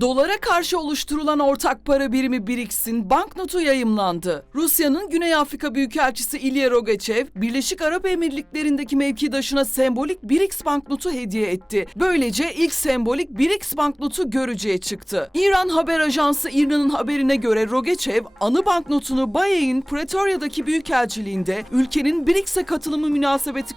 Dolara karşı oluşturulan ortak para birimi BRICS'in banknotu yayımlandı. Rusya'nın Güney Afrika Büyükelçisi İlya Rogachev, Birleşik Arap Emirlikleri'ndeki mevkidaşına sembolik BRICS banknotu hediye etti. Böylece ilk sembolik BRICS banknotu görücüye çıktı. İran haber ajansı İRNA'nın haberine göre Rogachev, anı banknotunu Bayek'in Pretoria'daki büyükelçiliğinde ülkenin BRICS'e katılımı münasebeti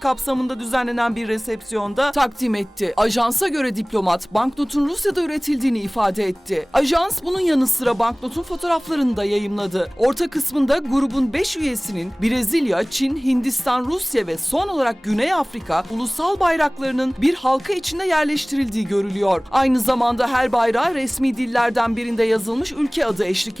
kapsamında düzenlenen bir resepsiyonda takdim etti. Ajansa göre diplomat banknotun Rusya'da üretildiğini ifade etti. Ajans bunun yanı sıra banknotun fotoğraflarını da yayımladı. Orta kısmında grubun 5 üyesinin Brezilya, Çin, Hindistan, Rusya ve son olarak Güney Afrika ulusal bayraklarının bir halka içinde yerleştirildiği görülüyor. Aynı zamanda her bayrağa resmi dillerden birinde yazılmış ülke adı eşlik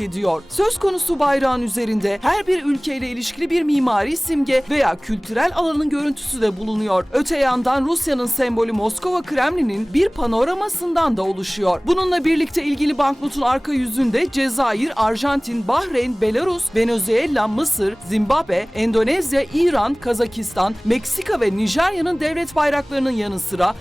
ediyor. Söz konusu bayrağın üzerinde her bir ülkeyle ilişkili bir mimari simge veya kültürel alanın görüntüsü de bulunuyor. Öte yandan Rusya'nın sembolü Moskova Kremlin'in bir panoramasından da oluşuyor. Bununla birlikte ilgili banknotun arka yüzünde Cezayir, Arjantin, Bahreyn, Belarus, Venezuela, Mısır, Zimbabwe, Endonezya, İran, Kazakistan, Meksika ve Nijerya'nın devlet bayraklarının yanı sıra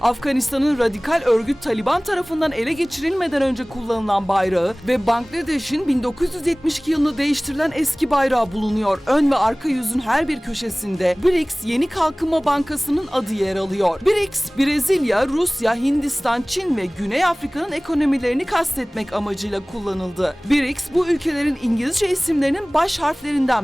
Afganistan'ın radikal örgüt Taliban tarafından ele geçirilmeden önce kullanılan bayrağı ve Bangladeş'in 1972 yılında değiştirilen eski bayrağı bulunuyor. Ön ve arka yüzün her bir köşesinde BRICS Yeni Kalkınma Bankası'nın adı yer alıyor. BRICS, Brezilya, Rusya, Hindistan, Çin ve Güney Afrika'nın ekonomilerini kastetmek amacıyla kullanıldı. BRICS bu ülkelerin İngilizce isimlerinin baş harflerinden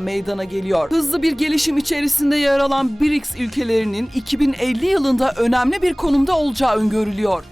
meydana geliyor. Hızlı bir gelişim içerisinde yer alan BRICS ülkelerinin 2050 yılında önemli bir konumda olacağı öngörülüyor.